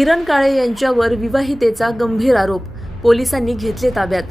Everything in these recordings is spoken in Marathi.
किरण काळे यांच्यावर विवाहितेचा गंभीर आरोप. पोलिसांनी घेतले ताब्यात.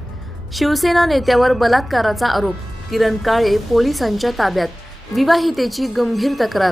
शिवसेना नेत्यावर बलात्काराचा आरोप. किरण काळे पोलिसांच्या ताब्यात. विवाहितेची गंभीर तक्रार.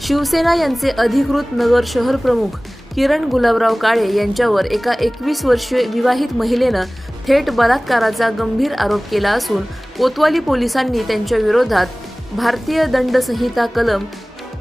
शिवसेना यांचे अधिकृत नगर शहर प्रमुख किरण गुलाबराव काळे यांच्यावर एका एकवीस वर्षीय विवाहित महिलेनं थेट बलात्काराचा गंभीर आरोप केला असून कोतवाली पोलिसांनी त्यांच्या विरोधात भारतीय दंड संहिता कलम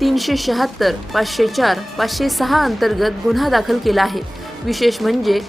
तीनशे शहात्तर पाचशे चार पाचशे सहा अंतर्गत गुन्हा दाखल केला आहे. विशेष म्हणजे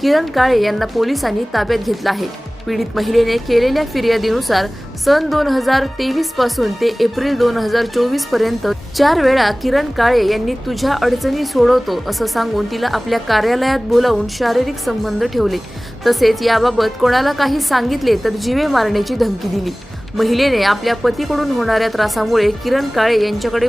किरण काळे यांना पोलिसांनी ताब्यात घेतलं आहे. पीडित महिलेने केलेल्या फिर्यादीनुसार सन दोन हजार तेवीसपासून ते एप्रिल दोन हजार चोवीसपर्यंत चार वेळा किरण काळे यांनी तुझ्या अडचणी सोडवतो असं सांगून तिला आपल्या कार्यालयात बोलावून शारीरिक संबंध ठेवले. तसेच याबाबत कोणाला काही सांगितले तर जीवे मारण्याची धमकी दिली. महिलेने आपल्या पतीकडून होणाऱ्या त्रासामुळे किरण काळे यांच्याकडे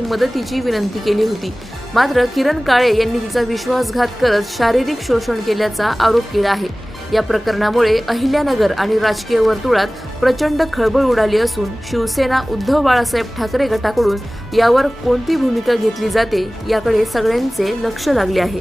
मदतीची विनंती केली होती. मात्र किरण काळे यांनी तिचा विश्वासघात करत शारीरिक शोषण केल्याचा आरोप केला आहे. या प्रकरणामुळे अहिल्यानगर आणि राजकीय वर्तुळात प्रचंड खळबळ उडाली असून शिवसेना उद्धव बाळासाहेब ठाकरे गटाकडून यावर कोणती भूमिका घेतली जाते याकडे सगळ्यांचे लक्ष लागले आहे.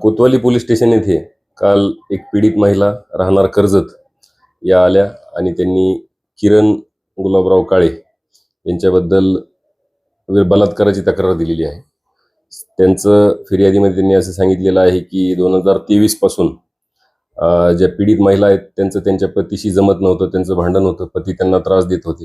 कोतवाली पोलीस स्टेशन येथे काल एक पीडित महिला राहणार कर्जत या आल्या आणि त्यांनी किरण गुलाबराव काळे यांच्याबद्दल बलात्काराची तक्रार दिलेली आहे. त्यांचं फिर्यादीमध्ये त्यांनी असं सांगितलेलं आहे की दोन हजार तेवीसपासून ज्या पीडित महिला आहेत त्यांचं त्यांच्या पतीशी जमत नव्हतं त्यांचं भांडण होतं पती त्यांना त्रास देत होते.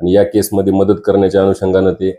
आणि या केसमध्ये मदत करण्याच्या अनुषंगानं ते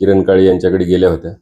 किरण काळे यांच्याकडे गेल्या होत्या.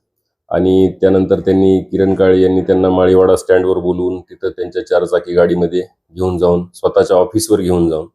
आणि त्यानंतर त्यांनी किरण काळे यांनी त्यांना माळीवाडा स्टँडवर बोलवून तिथं त्यांच्या चारचाकी गाडीमध्ये घेऊन जाऊन स्वतःच्या ऑफिसवर घेऊन जाऊन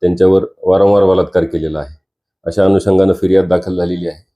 त्यांच्यावर वारंवार बलात्कार केलेला आहे. अशा अनुषंगानं फिर्याद दाखल झालेली आहे.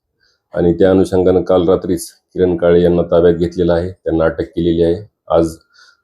आणि त्या अनुषंगानं काल रात्रीच किरण काळे यांना ताब्यात घेतलेलं आहे. त्यांना अटक केलेली आहे. आज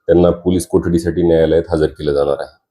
त्यांना पोलीस कोठडीसाठी न्यायालयात हजर केलं जाणार आहे.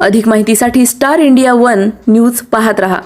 अधिक माहितीसाठी स्टार इंडिया वन न्यूज पाहत रहा.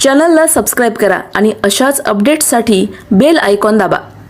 चॅनलला सबस्क्राईब करा आणि अशाच अपडेट्ससाठी बेल आयकॉन दाबा.